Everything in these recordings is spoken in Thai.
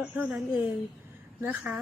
อะเท่านั้นเองนะคะ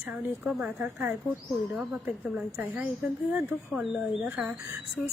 เช้านี้ก็มาทักทายพูดคุยเนาะมาเป็นกำลังใจให้เพื่อนๆทุกคนเลยนะคะ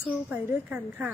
สู้ๆไปด้วยกันค่ะ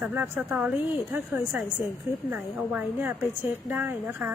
สำหรับสตอรี่ถ้าเคยใส่เสียงคลิปไหนเอาไว้เนี่ยไปเช็คได้นะคะ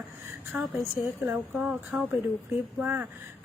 เข้าไปเช็คแล้วก็เข้าไปดูคลิปว่า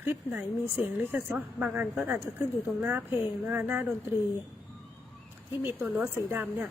คลิปไหนมีเสียงลิขสิทธิ์บางอันก็อาจจะขึ้นอยู่ตรงหน้าเพลงนะคะหน้าดนตรี ที่มีตัวโน้ตสีดำเนี่ย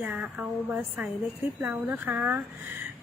อย่าเอามาใส่ในคลิปเรานะคะ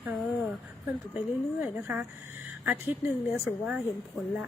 เออเพื่อนไปเรื่อยๆนะคะ อาทิตย์หนึ่งเนี่ยสูว่าเห็นผลละ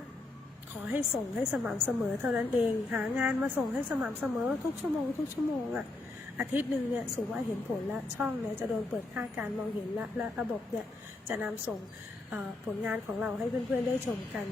ขอให้ส่งให้สม่ำเสมอเท่านั้นเอง หางานมาส่งให้สม่ำเสมอทุกชั่วโมงทุกชั่วโมงอะ่ะอาทิตย์หนึ่งเนี่ยสูว่าเห็นผลละช่องเนี่ยจะโดนเปิดค่าการมองเห็นละและระบบเนี่ยจะนำส่งผลงานของเราให้เพื่อนๆได้ชมกัน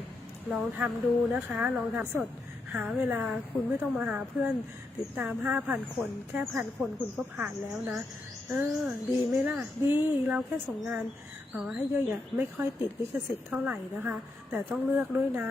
ลองทำดูนะคะ ลองทำสดหาเวลาคุณไม่ต้องมาหาเพื่อนติดตาม 5,000 คน แค่พันคนคุณก็ผ่านแล้วนะ เออ ดีไหมล่ะ ดี เราแค่ส่งงานเออให้เยอะๆไม่ค่อยติดลิขสิทธิ์เท่าไหร่นะคะ แต่ต้องเลือกด้วยนะ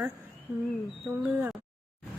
อืม ต้องเลือก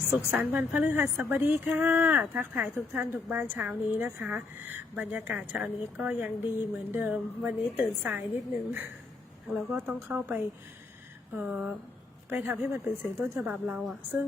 สุขสันต์วันพฤหัสบดีค่ะ ทักทายทุกท่านทุกบ้านเช้านี้นะคะ บรรยากาศเช้านี้ก็ยังดีเหมือนเดิม วันนี้ตื่นสายนิดนึง แล้วก็ต้องเข้าไป เอ่อ ไปทำให้มันเป็นเสียงต้นฉบับเราอะซึ่ง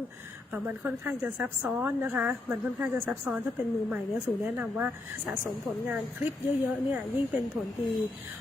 มันค่อนข้างจะซับซ้อนนะคะ มันค่อนข้างจะซับซ้อนถ้าเป็นมือใหม่เนี่ยสูแนะนำว่าสะสมผลงานคลิปเยอะๆเนี่ยยิ่งเป็นผลดี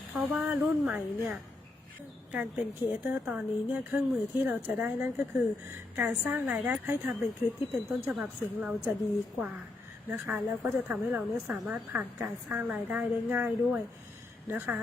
เพราะว่ารุ่นใหม่เนี่ยการเป็นครีเอเตอร์ตอนนี้เนี่ยเครื่องมือที่เราจะได้นั่นก็คือ การสร้างรายได้ให้ทำเป็นคลิปที่เป็นต้นฉบับเสียงเราจะดีกว่านะคะ แล้วก็จะทำให้เราเนี่ยสามารถผ่านการสร้างรายได้ได้ง่ายด้วยนะคะ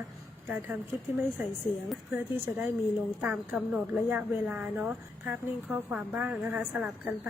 การทำคลิปที่ไม่ใส่เสียง เพื่อที่จะได้มีลงตามกำหนดระยะเวลาเนาะภาพนิ่งข้อความบ้างนะคะ สลับกันไป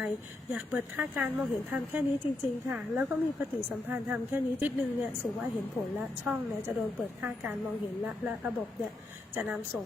อยากเปิดค่าการมองเห็นทำแค่นี้จริง ๆ ค่ะ แล้วก็มีปฏิสัมพันธ์ทำแค่นี้ทิดนึงเนี่ยสูว่าเห็นผลละช่องเนี่ยจะโดนเปิดค่าการมองเห็นละและระบบเนี่ยจะนำส่ง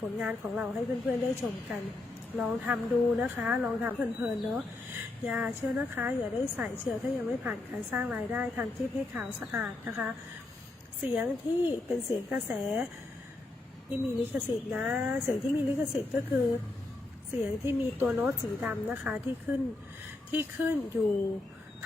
ผลงานของเราให้เพื่อนๆได้ชมกันลองทำดูนะคะ ลองทำเพลินๆเนาะ อย่าเชื่อนะคะ อย่าได้ใส่เชียวถ้ายังไม่ผ่านการสร้างรายได้ทำคลิปให้ขาวสะอาดนะคะ เสียงที่เป็นเสียงกระแสที่มีลิขสิทธิ์นะ เสียงที่มีลิขสิทธิ์ก็คือเสียงที่มีตัวโน้ตสีดำนะคะที่ขึ้นที่ขึ้นอยู่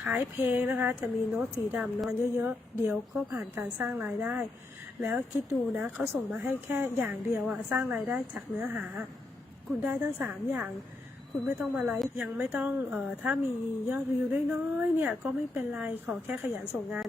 ท้ายเพลงนะคะ จะมีโน้ตสีดำเนอนเยอะๆ เดี๋ยวก็ผ่านการสร้างรายได้ แล้วคิดดูนะเขาส่งมาให้แค่อย่างเดียวอะสร้างรายได้จากเนื้อหา คุณได้ทั้งสามอย่าง คุณไม่ต้องมาไลฟ์ยังไม่ต้องเอ่อถ้ามียอดวิวน้อยๆเนี่ยก็ไม่เป็นไรขอแค่ขยันส่งงาน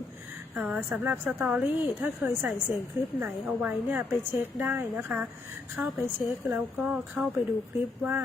เอ่อสำหรับสตอรี่ถ้าเคยใส่เสียงคลิปไหนเอาไว้เนี่ยไปเช็คได้นะคะ เข้าไปเช็คแล้วก็เข้าไปดูคลิปว่า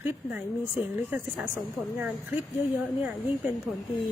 คลิปไหนมีเสียงลิขสิทธิ์สะสมผลงานคลิปเยอะๆเนี่ยยิ่งเป็นผลดี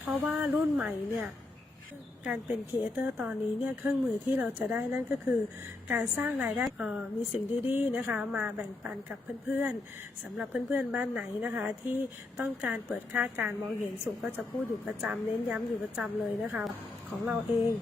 เพราะว่ารุ่นใหม่เนี่ย การเป็นครีเอเตอร์ตอนนี้เนี่ยเครื่องมือที่เราจะได้นั่นก็คือ การสร้างรายได้เอ่อมีสิ่งดีๆนะคะ มาแบ่งปันกับเพื่อนๆสำหรับเพื่อนๆบ้านไหนนะคะ ที่ต้องการเปิดค่าการมองเห็นสูงก็จะพูดอยู่ประจำเน้นย้ำอยู่ประจำเลยนะคะของเราเอง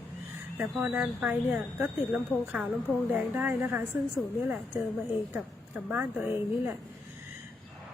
แต่พอนานไปเนี่ยก็ติดลำโพงขาวลำโพงแดงได้นะคะ ซึ่งสูงนี่แหละเจอมาเองกับกับบ้านตัวเองนี่แหละ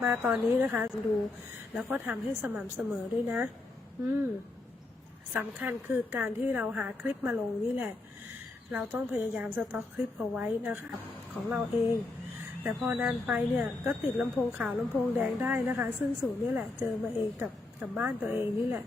มาตอนนี้นะคะดูแล้วก็ทำให้สม่ำเสมอด้วยนะ อืม สำคัญคือการที่เราหาคลิปมาลงนี่แหละ เราต้องพยายามสต็อกคลิปเอาไว้นะคะของเราเอง แต่พอนานไปเนี่ยก็ติดลำโพงขาวลำโพงแดงได้นะคะ ซึ่งสูงนี่แหละเจอมาเองกับกับบ้านตัวเองนี่แหละ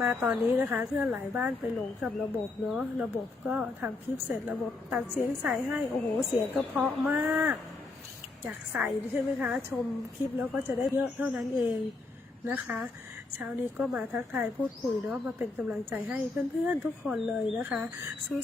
มาตอนนี้นะคะเพื่อนหลายบ้านไปหลงกับระบบเนาะระบบก็ทำคลิปเสร็จระบบตัดเสียงใส่ให้โอ้โหเสียงก็เพาะมากอยากใส่ใช่ไหมคะ ชมคลิปแล้วก็จะได้เยอะเท่านั้นเอง นะคะ เช้านี้ก็มาทักทายพูดคุยเนาะมาเป็นกำลังใจให้เพื่อนๆทุกคนเลยนะคะ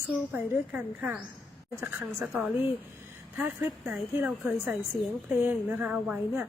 สู้ๆไปด้วยกันค่ะจากคังสตอรี่ถ้าคลิปไหนที่เราเคยใส่เสียงเพลงนะคะเอาไว้เนี่ย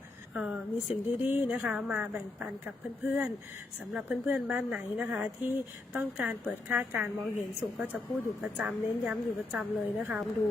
มีสิ่งดีๆนะคะ มาแบ่งปันกับเพื่อนๆสำหรับเพื่อนๆบ้านไหนนะคะ ที่ต้องการเปิดค่าการมองเห็นสูงก็จะพูดอยู่ประจำเน้นย้ำอยู่ประจำเลยนะคะดู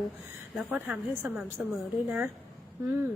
แล้วก็ทำให้สม่ำเสมอด้วยนะ อืม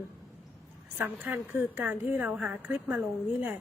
สำคัญคือการที่เราหาคลิปมาลงนี่แหละ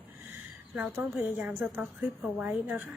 เราต้องพยายามสต็อกคลิปเอาไว้นะคะ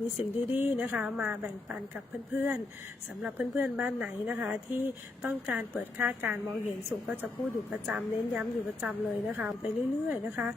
มีสิ่งดีๆนะคะ มาแบ่งปันกับเพื่อนๆสำหรับเพื่อนๆบ้านไหนนะคะ ที่ต้องการเปิดค่าการมองเห็นสูงก็จะพูดอยู่ประจำเน้นย้ำอยู่ประจำเลยนะคะ ไปเรื่อยๆนะคะ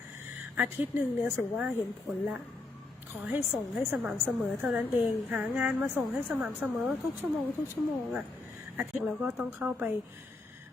อาทิตย์หนึ่งเนี่ยสูว่าเห็นผลละขอให้ส่งให้สม่ำเสมอเท่านั้นเอง หางานมาส่งให้สม่ำเสมอทุกชั่วโมงทุกชั่วโมงอะ่ะอาทิตย์แล้วก็ต้องเข้าไป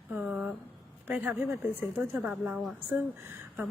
เไปทำให้มันเป็นเสียงต้นฉบับเราอะซึ่ง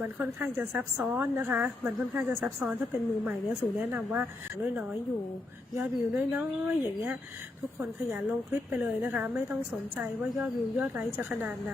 มันค่อนข้างจะซับซ้อนนะคะ มันค่อนข้างจะซับซ้อนถ้าเป็นมือใหม่เนี่ยสูแนะนำว่าน้อยๆอยู่ยอดวิวน้อยๆอย่างเงี้ย ทุกคนขยันลงคลิปไปเลยนะคะ ไม่ต้องสนใจว่ายอดวิวยอดไลค์จะขนาดไหน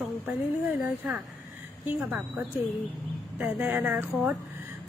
ส่งไปเรื่อยๆเลยค่ะ ยิ่งฉบับก็จริง แต่ในอนาคต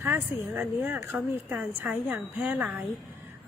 ถ้าเสียงอันเนี้ยเขามีการใช้อย่างแพร่หลาย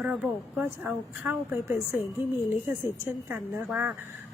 ระบบก็จะเอาเข้าไปเป็นเสียงที่มีลิขสิทธิ์เช่นกันนะว่า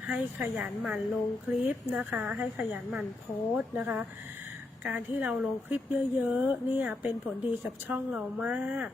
ให้ขยันหมั่นลงคลิปนะคะ ให้ขยันหมั่นโพสต์นะคะ การที่เราลงคลิปเยอะๆเนี่ยเป็นผลดีกับช่องเรามาก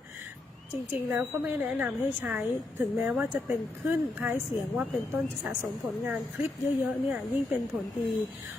จริงๆแล้วก็ไม่แนะนำให้ใช้ถึงแม้ว่าจะเป็นขึ้นท้ายเสียงว่าเป็นต้นสะสมผลงานคลิปเยอะๆเนี่ยยิ่งเป็นผลดี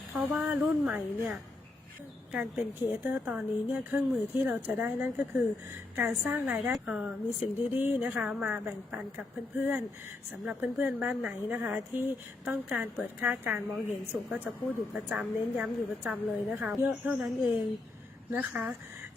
เพราะว่ารุ่นใหม่เนี่ย การเป็นครีเอเตอร์ตอนนี้เนี่ยเครื่องมือที่เราจะได้นั่นก็คือ การสร้างรายได้มีสิ่งดีๆนะคะ มาแบ่งปันกับเพื่อนๆสำหรับเพื่อนๆบ้านไหนนะคะ ที่ต้องการเปิดค่าการมองเห็นสูงก็จะพูดอยู่ประจำเน้นย้ำอยู่ประจำเลยนะคะ เยอะเท่านั้นเองนะคะ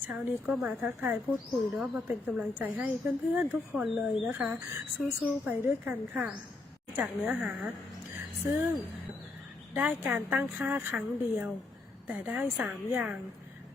เช้านี้ก็มาทักทายพูดคุยเนาะมาเป็นกำลังใจให้เพื่อนๆทุกคนเลยนะคะ สู้ๆไปด้วยกันค่ะ จากเนื้อหา ซึ่งได้การตั้งค่าครั้งเดียว แต่ได้ 3 อย่าง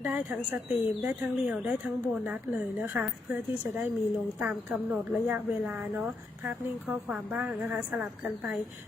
ได้ทั้งสตรีม ได้ทั้งเรียว ได้ทั้งโบนัสเลยนะคะ เพื่อที่จะได้มีลงตามกำหนดระยะเวลาเนาะ ภาพนิ่งข้อความบ้างนะคะ สลับกันไป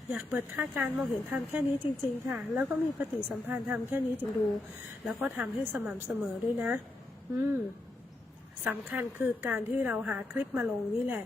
อยากเปิดค่าการมองเห็นทำแค่นี้จริง ๆ ค่ะ แล้วก็มีปฏิสัมพันธ์ทำแค่นี้จริงดู แล้วก็ทำให้สม่ำเสมอด้วยนะ อืมสำคัญคือการที่เราหาคลิปมาลงนี่แหละ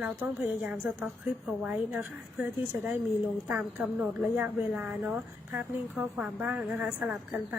เราต้องพยายามสต็อกคลิปเอาไว้นะคะ เพื่อที่จะได้มีลงตามกำหนดระยะเวลาเนาะภาพนิ่งข้อความบ้างนะคะ สลับกันไป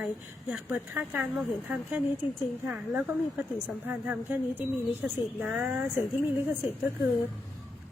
อยากเปิดค่าการมองเห็นทำแค่นี้จริง ๆ ค่ะ แล้วก็มีปฏิสัมพันธ์ทำแค่นี้ที่มีลิขสิทธิ์นะเสียงที่มีลิขสิทธิ์ก็คือ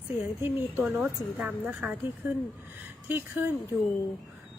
เสียงที่มีตัวโน้ตสีดำนะคะที่ขึ้นที่ขึ้นอยู่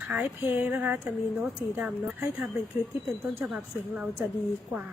ท้ายเพลงนะคะ จะมีโน้ตสีดำเนาะให้ทำเป็นคลิปที่เป็นต้นฉบับเสียงเราจะดีกว่า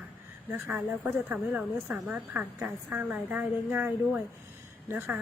นะคะ แล้วก็จะทำให้เราเนี่ยสามารถผ่านการสร้างรายได้ได้ง่ายด้วย นะคะ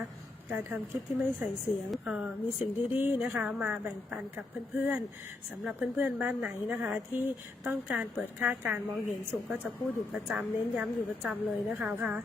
การทำคลิปที่ไม่ใส่เสียงออมีสิ่งดีๆนะคะ มาแบ่งปันกับเพื่อนๆสำหรับเพื่อนๆบ้านไหนนะคะ ที่ต้องการเปิดค่าการมองเห็นสูงก็จะพูดอยู่ประจำเน้นย้ำอยู่ประจำเลยนะคะค่ะ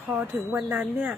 พอถึงวันนั้นเนี่ย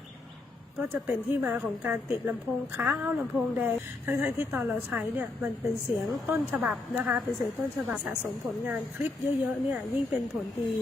ก็จะเป็นที่มาของการติดลำโพงขาวลำโพงแดง ทั้งๆที่ตอนเราใช้เนี่ยมันเป็นเสียงต้นฉบับนะคะ เป็นเสียงต้นฉบับสะสมผลงานคลิปเยอะๆเนี่ยยิ่งเป็นผลดี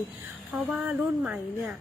เพราะว่ารุ่นใหม่เนี่ย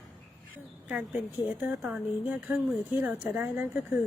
การเป็นครีเอเตอร์ตอนนี้เนี่ยเครื่องมือที่เราจะได้นั่นก็คือ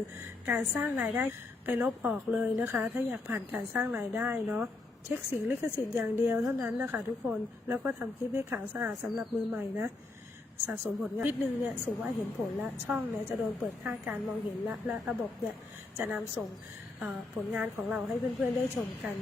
การสร้างรายได้ไปลบออกเลยนะคะ ถ้าอยากผ่านการสร้างรายได้เนาะเช็คเสียงลิขสิทธิ์อย่างเดียวเท่านั้นนะคะทุกคนแล้วก็ทำคลิปให้ขาวสะอาดสำหรับมือใหม่นะสะสมผลงานนิดนึงเนี่ยสูว่าเห็นผลละช่องเนี่ยจะโดนเปิดค่าการมองเห็นละและระบบเนี่ยจะนำส่งผลงานของเราให้เพื่อนๆได้ชมกัน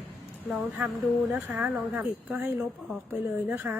ลองทำดูนะคะ ลองทำผิดก็ให้ลบออกไปเลยนะคะ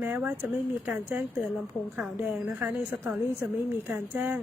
แม้ว่าจะไม่มีการแจ้งเตือนลำโพงขาวแดงนะคะ ในสตอรี่จะไม่มีการแจ้ง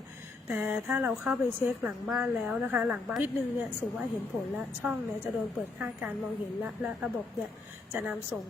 แต่ถ้าเราเข้าไปเช็คหลังบ้านแล้วนะคะ หลังบ้านนิดนึงเนี่ยสูว่าเห็นผลและช่องเนี่ยจะโดนเปิดค่าการมองเห็นและและระบบเนี่ยจะนำส่ง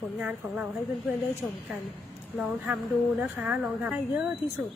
ผลงานของเราให้เพื่อนๆได้ชมกัน ลองทำดูนะคะ ลองทำให้เยอะที่สุด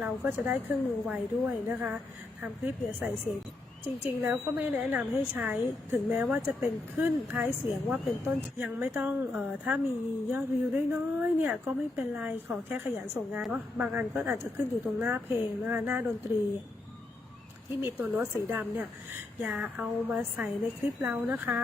เราก็จะได้เครื่องมือไวด้วยนะคะทำคลิปเดี๋ยวใส่เสียง จริงๆ แล้วก็ไม่แนะนำให้ใช้ถึงแม้ว่าจะเป็นขึ้นท้ายเสียงว่าเป็นต้นยังไม่ต้องเอ่อถ้ามียอดวิวน้อยๆเนี่ยก็ไม่เป็นไรขอแค่ขยันส่งงานเนาะบางอันก็อาจจะขึ้นอยู่ตรงหน้าเพลงนะคะหน้าดนตรี ที่มีตัวโน้ตสีดำเนี่ยอย่าเอามาใส่ในคลิปเรานะคะ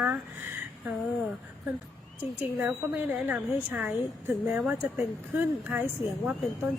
เออเพื่อน จริงๆ แล้วก็ไม่แนะนำให้ใช้ถึงแม้ว่าจะเป็นขึ้นท้ายเสียงว่าเป็นต้น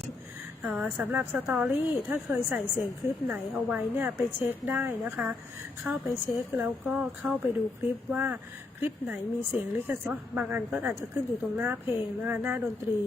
สำหรับสตอรี่ถ้าเคยใส่เสียงคลิปไหนเอาไว้เนี่ยไปเช็คได้นะคะ เข้าไปเช็คแล้วก็เข้าไปดูคลิปว่าคลิปไหนมีเสียงลิขสิทธิ์บางอันก็อาจจะขึ้นอยู่ตรงหน้าเพลงนะคะหน้าดนตรี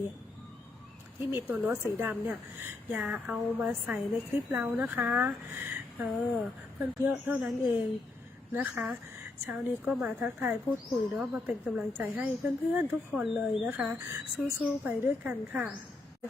ที่มีตัวโน้ตสีดำเนี่ยอย่าเอามาใส่ในคลิปเรานะคะเออเพื่อนเยอะเท่านั้นเอง นะคะ เช้านี้ก็มาทักทายพูดคุยเนาะมาเป็นกำลังใจให้เพื่อนๆทุกคนเลยนะคะ สู้ๆไปด้วยกันค่ะ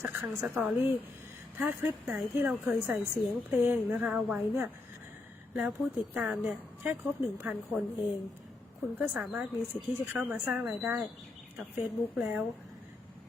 จากคังสตอรี่ถ้าคลิปไหนที่เราเคยใส่เสียงเพลงนะคะเอาไว้เนี่ยแล้วผู้ติดตามเนี่ยแค่ครบ 1,000 คนเอง คุณก็สามารถมีสิทธิ์ที่จะเข้ามาสร้างรายได้กับ Facebook แล้ว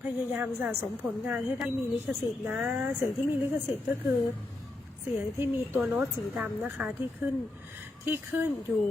พยายามสะสมผลงานให้ได้มีลิขสิทธิ์นะเสียงที่มีลิขสิทธิ์ก็คือ เสียงที่มีตัวโน้ตสีดำนะคะที่ขึ้นที่ขึ้นอยู่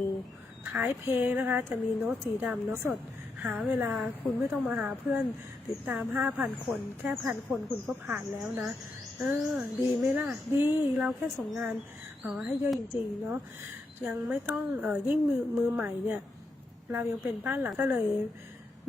ท้ายเพลงนะคะ จะมีโน้ตสีดำโน้ตสดหาเวลาคุณไม่ต้องมาหาเพื่อนติดตาม 5,000 คน แค่พันคนคุณก็ผ่านแล้วนะ เออ ดีไหมล่ะ ดีเราแค่ส่งงานเออให้เยอะจริง ๆ เนาะยังไม่ต้องเออยิ่งมือมือใหม่เนี่ย เรายังเป็นบ้านหลังก็เลย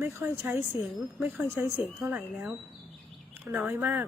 ไม่ค่อยใช้เสียง ไม่ค่อยใช้เสียงเท่าไหร่แล้ว น้อยมาก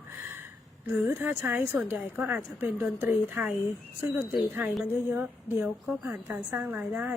หรือถ้าใช้ส่วนใหญ่ก็อาจจะเป็นดนตรีไทย ซึ่งดนตรีไทยมันเยอะๆ เดี๋ยวก็ผ่านการสร้างรายได้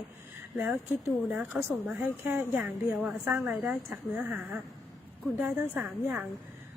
แล้วคิดดูนะเขาส่งมาให้แค่อย่างเดียวอะสร้างรายได้จากเนื้อหา คุณได้ทั้งสามอย่าง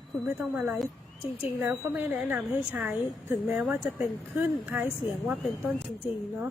คุณไม่ต้องมาไลฟ์จริง ๆ แล้วก็ไม่แนะนำให้ใช้ถึงแม้ว่าจะเป็นขึ้นท้ายเสียงว่าเป็นต้นจริง ๆ เนาะ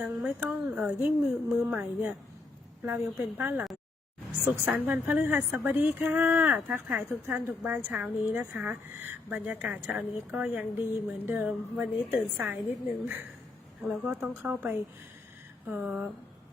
ยังไม่ต้องออยิ่งมือมือใหม่เนี่ย เรายังเป็นบ้านหลัง สุขสันต์วันพฤหัสบดีค่ะ ทักทายทุกท่านทุกบ้านเช้านี้นะคะ บรรยากาศเช้านี้ก็ยังดีเหมือนเดิม วันนี้ตื่นสายนิดนึง แล้วก็ต้องเข้าไป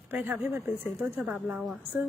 ไปทำให้มันเป็นเสียงต้นฉบับเราอะซึ่ง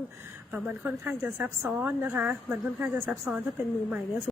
มันค่อนข้างจะซับซ้อนนะคะ มันค่อนข้างจะซับซ้อนถ้าเป็นมือใหม่เนี่ย